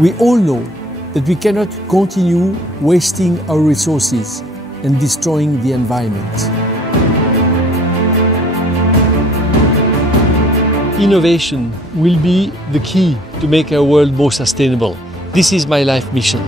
We all know that we cannot continue wasting our resources and destroying the environment. Innovation will be the key to make our world more sustainable. This is my life mission.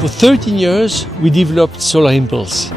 For 13 years, we developed Solar Impulse.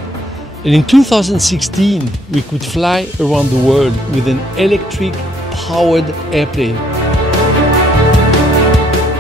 And in 2016, we could fly around the world with an electric powered airplane.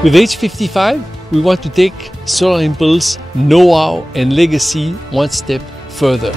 With H55, we want to take Solar Impulse know-how and legacy one step further.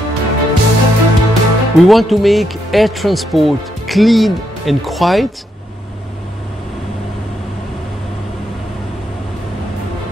We want to make air transport clean and quiet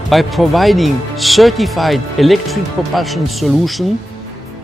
by providing certified electric propulsion solution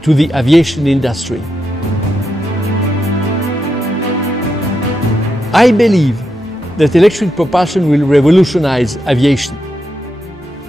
to the aviation industry. I believe that electric propulsion will revolutionize aviation.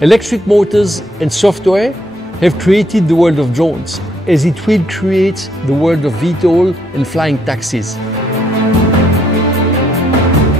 Electric motors and software have created the world of drones, as it will create the world of VTOL and flying taxis.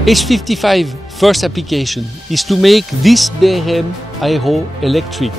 H55 first application is to make this BRM Aero electric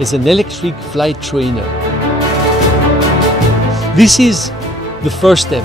as an electric flight trainer. This is the first step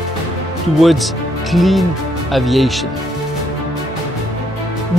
towards clean aviation.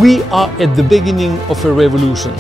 We are at the beginning of a revolution,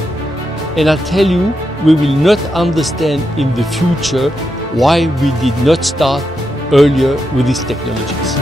and I tell you, we will not understand in the future why we did not start earlier with these technologies.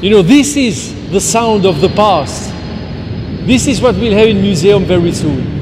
You know, this is the sound of the past. This is what we'll have in museum very soon.